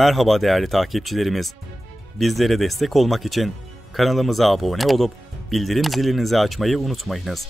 Merhaba değerli takipçilerimiz. Bizlere destek olmak için kanalımıza abone olup bildirim zilinizi açmayı unutmayınız.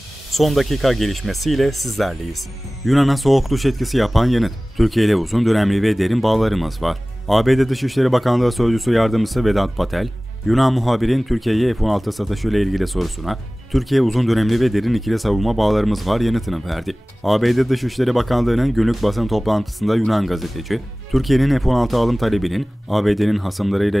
Son dakika gelişmesiyle sizlerleyiz. Yunan'a soğuk duş etkisi yapan yanıt. Türkiye ile uzun dönemli ve derin bağlarımız var. ABD Dışişleri Bakanlığı Sözcüsü Yardımcısı Vedat Patel, Yunan muhabirin Türkiye'ye F-16 satışı ile ilgili sorusuna Türkiye uzun dönemli ve derin ikili savunma bağlarımız var yanıtını verdi. ABD Dışişleri Bakanlığı'nın günlük basın toplantısında Yunan gazeteci, Türkiye'nin F-16 alım talebinin ABD'nin hasımlarıyla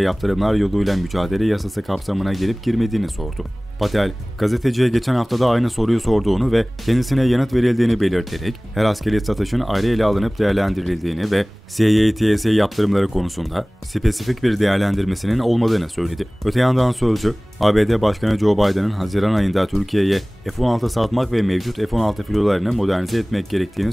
yaptırımlar yoluyla mücadele yasası kapsamına girip girmediğini sordu. Patel, gazeteciye geçen haftada aynı soruyu sorduğunu ve kendisine yanıt verildiğini belirterek her askeri satışın ayrı ele alınıp değerlendirildiğini ve CIA-TSA yaptırımları konusunda spesifik bir değerlendirmesinin olmadığını söyledi. Öte yandan sözcü, ABD Başkanı Joe Biden'ın Haziran ayında Türkiye'ye F-16 satmak ve mevcut F-16 filolarını modernize etmek gerektiğini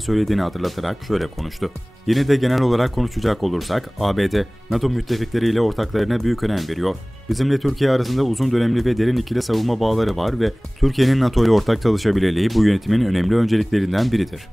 söylediğini hatırlatarak şöyle konuştu. Yine de genel olarak konuşacak olursak ABD, NATO müttefikleriyle ortaklarına büyük önem veriyor. Bizimle Türkiye arasında uzun dönemli ve derin ikili savunma bağları var ve Türkiye'nin NATO ile ortak çalışabilirliği bu yönetimin önemli önceliklerinden biridir.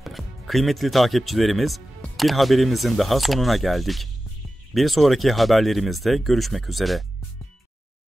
Kıymetli takipçilerimiz, bir haberimizin daha sonuna geldik. Bir sonraki haberlerimizde görüşmek üzere.